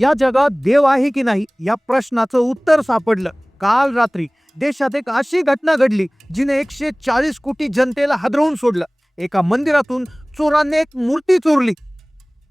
या जगात देव आहे की नाही या प्रश्नाचं उत्तर सापडलं. काल रात्री देशात एक अशी घटना घडली जिने एकशे चाळीस कोटी जनतेला हादरवून सोडलं. एका मंदिरातून चोरांनी एक मूर्ती चोरली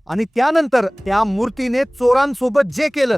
आणि त्यानंतर त्या मूर्तीने चोरांसोबत जे केलं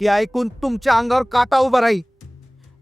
ते ऐकून तुमच्या अंगावर काटा उभा राहील.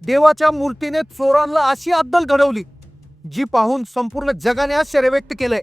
देवाच्या मूर्तीने चोरांना अशी अद्दल घडवली जी पाहून संपूर्ण जगाने आश्चर्य व्यक्त केलंय.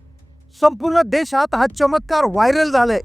संपूर्ण देशात हा चमत्कार व्हायरल झालाय.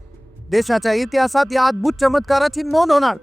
देशाच्या इतिहासात या अद्भुत चमत्काराची नोंद होणार.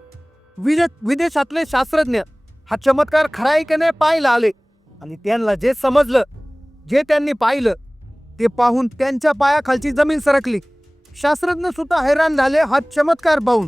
विदेशातले शास्त्रज्ञ हा चमत्कार खरा आहे की नाही पाहायला आले. आणि त्यांना जे समजलं जे त्यांनी पाहिलं ते पाहून त्यांच्या पायाखालची जमीन सरकली. शास्त्रज्ञ सुद्धा हैराण झाले हा चमत्कार पाहून.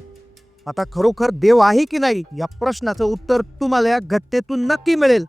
आता खरोखर देव आहे की नाही या प्रश्नाचं उत्तर तुम्हाला या घटनेतून नक्की मिळेल.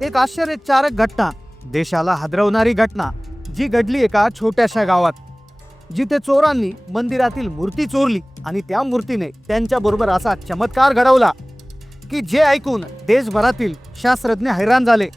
एक आश्चर्यकारक घटना देशाला हादरवणारी घटना जी घडली एका छोट्याशा गावात. जिथे चोरांनी मंदिरातील मूर्ती चोरली आणि त्या मूर्तीने त्यांच्याबरोबर असा चमत्कार घडवला की जे ऐकून देशभरातील शास्त्रज्ञ हैराण झाले.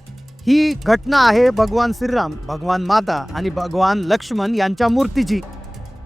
ही घटना आहे भगवान श्रीराम भगवान माता आणि भगवान लक्ष्मण यांच्या मूर्तीची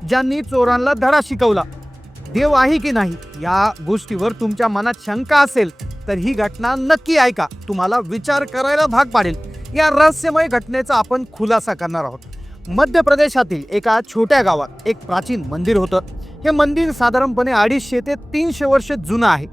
ज्यांनी चोरांना धडा शिकवला. देव आहे की नाही या गोष्टीवर तुमच्या मनात शंका असेल तर ही घटना नक्की ऐका. तुम्हाला विचार करायला भाग पाडेल. या रहस्यमय घटनेचा आपण खुलासा करणार आहोत. मध्य प्रदेशातील एका छोट्या गावात एक प्राचीन मंदिर होतं. हे मंदिर साधारणपणे अडीचशे ते तीनशे वर्ष जुनं आहे.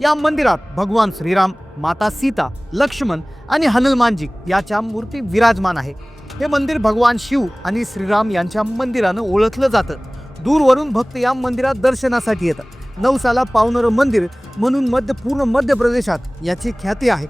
या मंदिरात भगवान श्रीराम माता सीता लक्ष्मण आणि हनुमानजी याच्या मूर्ती विराजमान आहे. हे मंदिर भगवान शिव आणि श्रीराम यांच्या मंदिरानं ओळखलं जातं. दूरवरून भक्त या मंदिरात दर्शनासाठी येतात. नवसाला पावणारं मंदिर म्हणून मध्य पूर्ण मध्य प्रदेशात याची ख्याती आहे.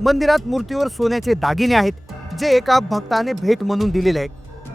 मंदिरात मूर्तीवर सोन्याचे दागिने आहेत जे एका भक्ताने भेट म्हणून दिलेले आहेत.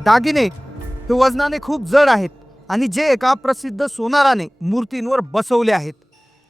दागिने हे वजनाने खूप जड आहेत आणि जे एका प्रसिद्ध सोनाराने मूर्तींवर बसवले आहेत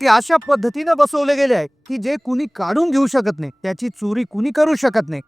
ते अशा पद्धतीने बसवले गेले आहे की जे कुणी काढून घेऊ शकत नाही त्याची चोरी कुणी करू शकत नाही.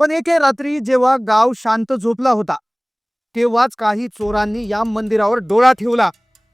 पण एके रात्री जेव्हा गाव शांत झोपला होता तेव्हाच काही चोरांनी या मंदिरावर डोळा ठेवला.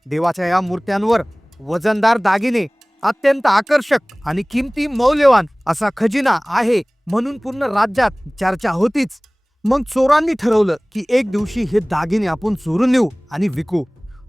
देवाच्या या मूर्त्यांवर वजनदार दागिने अत्यंत आकर्षक आणि किमती मौल्यवान असा खजिना आहे म्हणून पूर्ण राज्यात चर्चा होतीच. मग चोरांनी ठरवलं की एक दिवशी हे दागिने आपण चोरून नेऊ आणि विकू.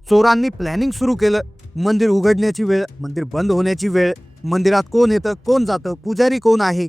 चोरांनी प्लॅनिंग सुरू केलं. मंदिर उघडण्याची वेळ मंदिर बंद होण्याची वेळ मंदिरात कोण येतं कोण जातं पुजारी कोण आहे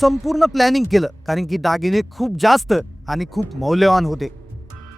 संपूर्ण प्लॅनिंग केलं. कारण की दागिने खूप जास्त आणि खूप मौल्यवान होते.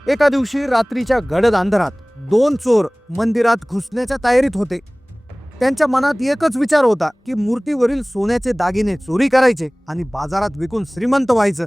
एका दिवशी रात्रीच्या गडद अंधारात दोन चोर मंदिरात घुसण्याच्या तयारीत होते. त्यांच्या मनात एकच विचार होता की मूर्तीवरील सोन्याचे दागिने चोरी करायचे आणि बाजारात विकून श्रीमंत व्हायचं.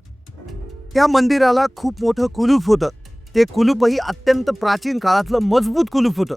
त्या मंदिराला खूप मोठं कुलूप होतं. ते कुलूपही अत्यंत प्राचीन काळातलं मजबूत कुलूप होतं.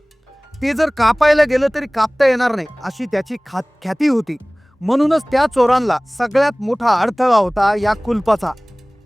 ते जर कापायला गेलं तरी कापता येणार नाही अशी त्याची खा ख्याती होती. म्हणूनच त्या चोरांना सगळ्यात मोठा अडथळा होता या कुलपाचा.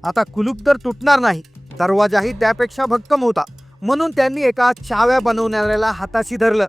आता कुलूप तर तुटणार नाही दरवाजाही त्यापेक्षा भक्कम होता. म्हणून त्यांनी एका चाव्या बनवणाऱ्याला हाताशी धरलं.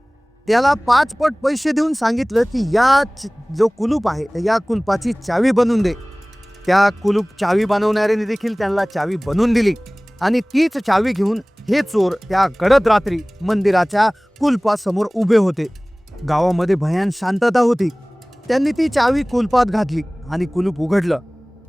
त्याला पाच पट पैसे देऊन सांगितलं की या जो कुलूप आहे या कुलपाची चावी बनवून दे. त्या कुलूप चावी बनवणाऱ्याने देखील त्यांना चावी बनवून दिली. आणि तीच चावी घेऊन हे चोर त्या गडद रात्री मंदिराच्या कुलपासमोर उभे होते. गावामध्ये भयान शांतता होती. त्यांनी ती चावी कुलपात घातली आणि कुलूप उघडलं.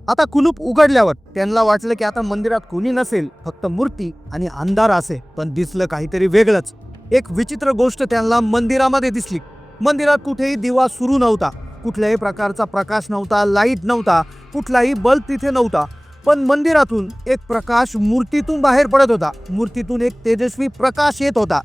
आता कुलूप उघडल्यावर त्यांना वाटलं की आता मंदिरात कोणी नसेल फक्त मूर्ती आणि अंधार असे. पण दिसलं काहीतरी वेगळंच. एक विचित्र गोष्ट त्यांना मंदिरामध्ये दिसली. मंदिरात कुठेही दिवा सुरू नव्हता. कुठल्याही प्रकारचा प्रकाश नव्हता लाइट नव्हता कुठलाही बल्ब तिथे नव्हता. पण मंदिरातून एक प्रकाश मूर्तीतून बाहेर पडत होता. मूर्तीतून एक तेजस्वी प्रकाश येत होता.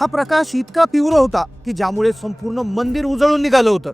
हा प्रकाश इतका तीव्र होता की ज्यामुळे संपूर्ण मंदिर उजळून निघालं होतं.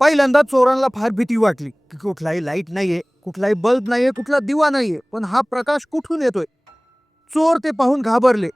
पहिल्यांदा चोरांना फार भीती वाटली की कुठलाही लाइट नाहीये कुठलाही बल्ब नाहीये कुठला दिवा नाहीये पण हा प्रकाश कुठून येतोय? चोर ते पाहून घाबरले.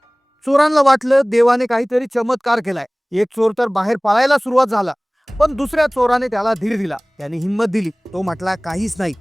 चोरांना वाटलं देवाने काहीतरी चमत्कार केलाय. एक चोर तर बाहेर पळायला सुरुवात झाला. पण दुसऱ्या चोराने त्याला धीर दिला. त्याने हिंमत दिली. तो म्हटला काहीच नाही.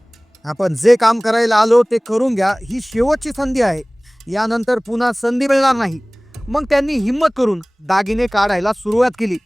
आपण जे काम करायला आलो ते करून घ्या. ही शेवटची संधी आहे. यानंतर पुन्हा संधी मिळणार नाही. मग त्यांनी हिंमत करून दागिने काढायला सुरुवात केली.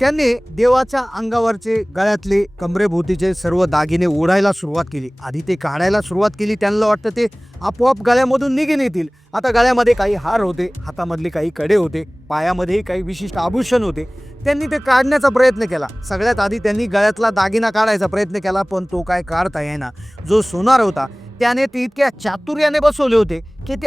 त्यांनी देवाच्या अंगावरचे गळ्यातले कमरेभोवतीचे सर्व दागिने ओढायला सुरुवात केली. आधी ते काढायला सुरुवात केली. त्यांना वाटतं ते आपोआप गळ्यामधून निघून येतील. आता गळ्यामध्ये काही हार होते हातामधले काही कडे होते पायामध्येही काही विशिष्ट आभूषण होते. त्यांनी ते काढण्याचा प्रयत्न केला. सगळ्यात आधी त्यांनी गळ्यातला दागिना काढायचा प्रयत्न केला पण तो काय काढता येईना. जो सोनार होता त्याने ते इतक्या चातुर्याने बसवले होते की ते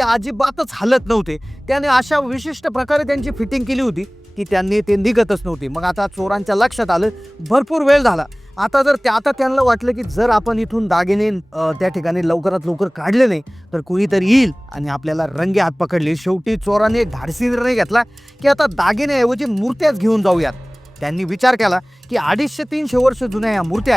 अजिबातच हलत नव्हते. त्याने अशा विशिष्ट प्रकारे त्यांची फिटिंग केली होती की त्यांनी ते निघतच नव्हते. मग आता चोरांच्या लक्षात आलं भरपूर वेळ झाला. आता जर त्या आता त्यांना वाटलं की जर आपण इथून दागिने त्या ठिकाणी लवकरात लवकर काढले नाही तर कुणीतरी येईल आणि आपल्याला रंगे हात पकडले. शेवटी चोराने धाडसी निर्णय घेतला की आता दागिन्याऐवजी मूर्त्याच घेऊन जाऊयात. त्यांनी विचार केला की अडीचशे तीनशे वर्ष जुन्या या मूर्त्या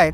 आहेत.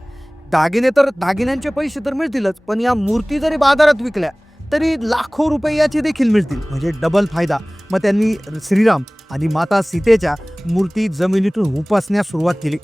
दागिने तर दागिन्यांचे पैसे तर मिळतीलच पण या मूर्ती जरी बाजारात विकल्या तरी लाखो रुपये याचे देखील मिळतील. म्हणजे डबल फायदा. मग त्यांनी श्रीराम आणि माता सीतेच्या मूर्ती जमिनीतून उपासण्यास सुरुवात केली.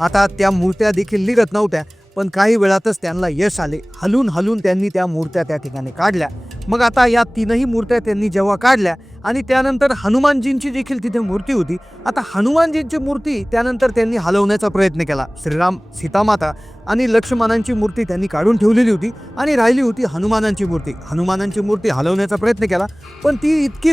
आता त्या मूर्त्या देखील निघत नव्हत्या. पण काही वेळातच त्यांना यश आले. हलून हलून त्यांनी त्या मूर्त्या त्या ठिकाणी काढल्या. मग आता या तीनही मूर्त्या त्यांनी जेव्हा काढल्या आणि त्यानंतर हनुमानजींची देखील तिथे मूर्ती होती. आता हनुमानजींची मूर्ती त्यानंतर त्यांनी हलवण्याचा प्रयत्न केला. श्रीराम सीतामाता आणि लक्ष्मणांची मूर्ती त्यांनी काढून ठेवलेली होती आणि राहिली होती हनुमानांची मूर्ती. हनुमानांची मूर्ती हलवण्याचा प्रयत्न केला पण ती इतकी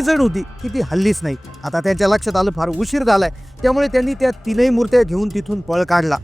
जड होती की ती हल्लीच नाही. आता त्यांच्या लक्षात आलं फार उशीर झाला आहे त्यामुळे त्यांनी त्या तीनही मूर्त्या घेऊन तिथून पळ काढला.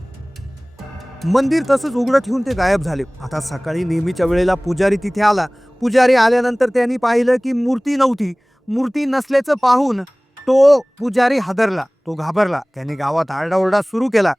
मंदिर तसंच उघडं ठेवून ते गायब झाले. आता सकाळी नेहमीच्या वेळेला पुजारी तिथे आला. पुजारी आल्यानंतर त्यांनी पाहिलं की मूर्ती नव्हती. मूर्ती नसल्याचं पाहून तो पुजारी हादरला. तो घाबरला. त्याने गावात आरडाओरडा सुरू केला.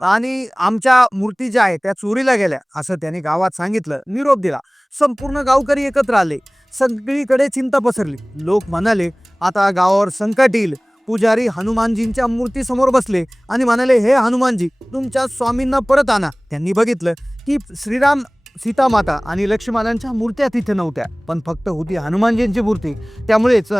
आणि आमच्या मूर्ती ज्या आहेत त्या चोरीला गेल्या असं त्याने गावात सांगितलं. निरोप दिला. संपूर्ण गावकरी एकत्र आले. सगळीकडे चिंता पसरली. लोक म्हणाले आता गावावर संकट येईल. पुजारी हनुमानजींच्या मूर्तीसमोर बसले आणि म्हणाले हे हनुमानजी तुमच्या स्वामींना परत आणा. त्यांनी बघितलं की श्रीराम सीतामाता आणि लक्ष्मणांच्या मूर्त्या तिथे नव्हत्या पण फक्त होती हनुमानजींची मूर्ती. त्यामुळेच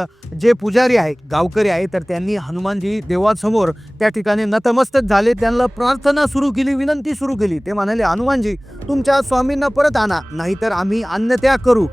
जे पुजारी आहे गावकरी आहे तर त्यांनी हनुमानजी देवासमोर त्या ठिकाणी नतमस्तक झाले त्यांना प्रार्थना सुरू केली विनंती सुरू केली. ते म्हणाले हनुमानजी तुमच्या स्वामींना परत आणा नाहीतर आम्ही अन्नत्याग करू.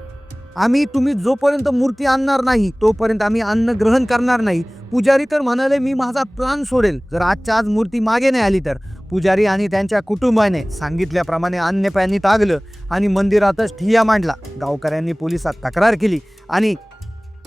आम्ही तुम्ही जोपर्यंत मूर्ती आणणार नाही तोपर्यंत आम्ही अन्न ग्रहण करणार नाही. पुजारी तर म्हणाले मी माझा प्राण सोडेल. जर आजच्या आज मूर्ती मागे नाही आली तर. पुजारी आणि त्यांच्या कुटुंबाने सांगितल्याप्रमाणे अन्य तागलं आणि मंदिरातच ठिय्या मांडला. गावकऱ्यांनी पोलिसात तक्रार केली आणि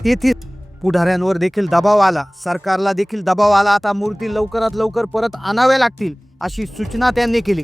तेथील पुढाऱ्यांवर देखील दबाव आला. सरकारला देखील दबाव आला. आता मूर्ती लवकरात लवकर परत आणाव्या लागतील अशी सूचना त्यांनी केली.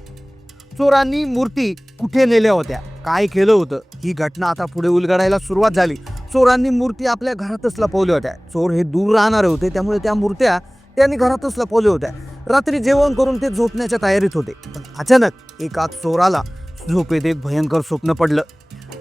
चोरांनी मूर्ती कुठे नेल्या होत्या? काय केलं होतं? ही घटना आता पुढे उलगडायला सुरुवात झाली. चोरांनी मूर्ती आपल्या घरातच लपवल्या होत्या. चोर हे दूर राहणारे होते त्यामुळे त्या मूर्त्या त्यांनी घरातच लपवल्या होत्या. रात्री जेवण करून ते झोपण्याच्या तयारीत होते. पण अचानक एका चोराला झोपेत एक भयंकर स्वप्न पडलं.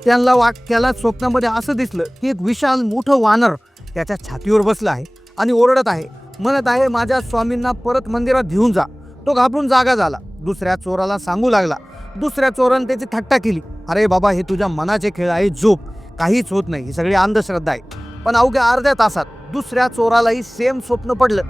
त्यांना वाट त्याला स्वप्नामध्ये असं दिसलं की एक विशाल मोठं वानर त्याच्या छातीवर बसलं आहे आणि ओरडत आहे. म्हणत आहे माझ्या स्वामींना परत मंदिरात घेऊन जा. तो घाबरून जागा झाला. दुसऱ्या चोराला सांगू लागला दुसऱ्या चोरानं त्याची थट्टा केली. अरे बाबा हे तुझ्या मनाचे खेळ आहे झोप. काहीच होत नाही. ही सगळी अंधश्रद्धा आहे. पण अवघ्या अर्ध्या तासात दुसऱ्या चोरालाही सेम स्वप्न पडलं.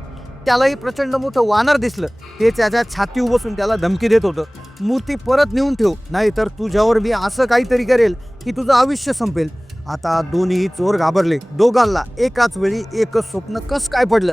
त्यालाही प्रचंड मोठं वानर दिसलं. ते त्याच्या छाती बसून त्याला धमकी देत होतं. मूर्ती परत नेऊन ठेव. नाहीतर तुझ्यावर मी असं काहीतरी करेल की तुझं आयुष्य संपेल. आता दोन्ही चोर घाबरले. दोघांना एकाच वेळी एकच स्वप्न कस काय पडलं?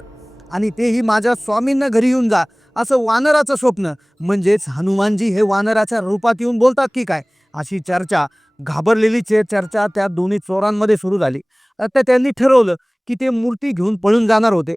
आणि तेही माझ्या स्वामींना घरी येऊन जा. असं वानराचं स्वप्न. म्हणजेच हनुमानजी हे वानराच्या रूपात येऊन बोलतात की काय? अशी चर्चा घाबरलेली चे चर्चा त्या दोन्ही चोरांमध्ये सुरू झाली. आता त्यांनी ठरवलं की ते मूर्ती घेऊन पळून जाणार होते.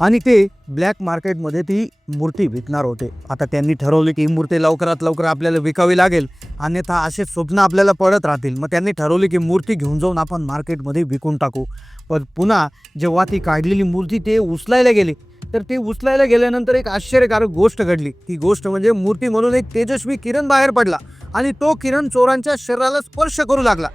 आणि ते ब्लॅक मार्केटमध्ये ती मूर्ती विकणार होते. आता त्यांनी ठरवले की ही मूर्ती लवकरात लवकर आपल्याला विकावी लागेल. अन्यथा असे स्वप्न आपल्याला पडत राहतील. मग त्यांनी ठरवले की मूर्ती घेऊन जाऊन आपण मार्केटमध्ये विकून टाकू. पण पुन्हा जेव्हा ती काढलेली मूर्ती ते उचलायला गेली तर ती उचलायला गेल्यानंतर एक आश्चर्यकारक गोष्ट घडली. ती गोष्ट म्हणजे मूर्ती म्हणून एक तेजस्वी किरण बाहेर पडला आणि तो किरण चोरांच्या शरीराला स्पर्श करू लागला.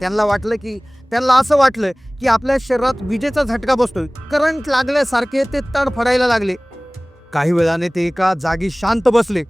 त्यांना वाटलं की त्यांना असं वाटलं की आपल्या शरीरात विजेचा झटका बसतोय. करंट लागल्यासारखे ते तडफडायला लागले. काही वेळाने ते एका जागी शांत बसले.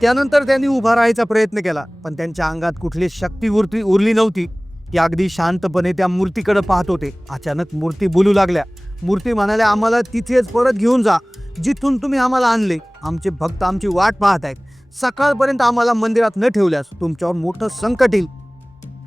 त्यानंतर त्यांनी उभा राहायचा प्रयत्न केला पण त्यांच्या अंगात कुठली शक्ती उरती उरली नव्हती. ते अगदी शांतपणे त्या मूर्तीकडे पाहत होते. अचानक मूर्ती बोलू लागल्या. मूर्ती म्हणाले आम्हाला तिथेच परत घेऊन जा. जिथून तुम्ही आम्हाला आणले. आमचे भक्त आमची वाट पाहत आहेत. सकाळपर्यंत आम्हाला मंदिरात न ठेवल्यास तुमच्यावर मोठं संकट येईल.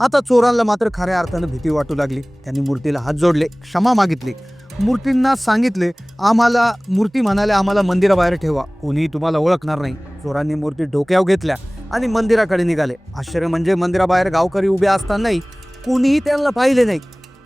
आता चोरांना मात्र खऱ्या अर्थानं भीती वाटू लागली. त्यांनी मूर्तीला हात जोडले क्षमा मागितली. मूर्तींना सांगितले आम्हाला मूर्ती म्हणाले आम्हाला मंदिराबाहेर ठेवा. कोणीही तुम्हाला ओळखणार नाही. चोरांनी मूर्ती डोक्यावर घेतल्या आणि मंदिराकडे निघाले. आश्चर्य म्हणजे मंदिराबाहेर गावकरी उभे असतानाही कोणीही त्यांना पाहिले नाही.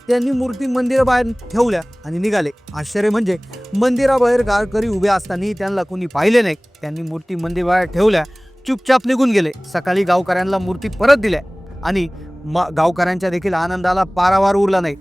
त्यांनी मूर्ती मंदिराबाहेर ठेवल्या आणि निघाले. आश्चर्य म्हणजे मंदिराबाहेर गारकरी उभे असतानाही त्यांना कोणी पाहिले नाही. त्यांनी मूर्ती मंदिराबाहेर ठेवल्या चुपचाप निघून गेले. सकाळी गावकऱ्यांना मूर्ती परत दिल्या आणि म गावकऱ्यांच्या देखील आनंदाला पारावार उरला नाही.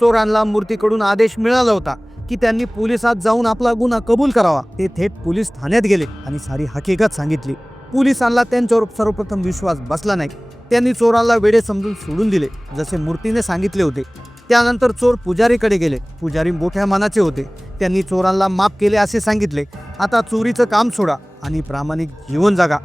चोरांना मूर्तीकडून आदेश मिळाला होता की त्यांनी पोलिसात जाऊन आपला गुन्हा कबूल करावा. ते थेट पोलीस ठाण्यात गेले आणि सारी हकीकत सांगितली. पोलिसांना त्यांच्यावर सर्वप्रथम विश्वास बसला नाही. त्यांनी चोरांना वेडे समजून सोडून दिले जसे मूर्तीने सांगितले होते. त्यानंतर चोर पुजारीकडे गेले. पुजारी मोठ्या मनाचे होते. त्यांनी चोरांना माफ केले असे सांगितले. आता चोरीचं काम सोडा आणि प्रामाणिक जीवन जगा.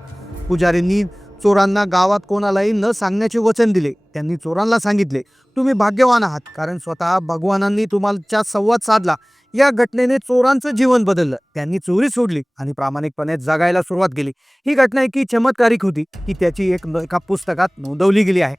पुजारींनी चोरांना गावात कोणालाही न सांगण्याचे वचन दिले. त्यांनी चोरांना सांगितले तुम्ही भाग्यवान आहात कारण स्वतः भगवानांनी तुम्हाला संवाद साधला. या घटनेने चोरांचं जीवन बदललं. त्यांनी चोरी सोडली आणि प्रामाणिकपणे जगायला सुरुवात केली. ही घटना इतकी चमत्कारिक होती की त्याची एक एका पुस्तकात नोंदवली गेली आहे.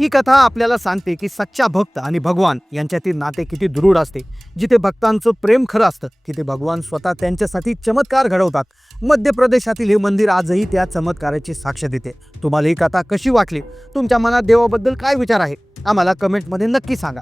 ही कथा आपल्याला सांगते की सच्चा भक्त आणि भगवान यांच्यातील नाते किती दृढ असते. जिथे भक्तांचं प्रेम खरं असतं तिथे भगवान स्वतः त्यांच्यासाठी चमत्कार घडवतात. मध्य प्रदेशातील हे मंदिर आजही त्या चमत्काराची साक्ष देते. तुम्हाला ही कथा कशी वाटली? तुमच्या मनात देवाबद्दल काय विचार आहे? आम्हाला कमेंटमध्ये नक्की सांगा.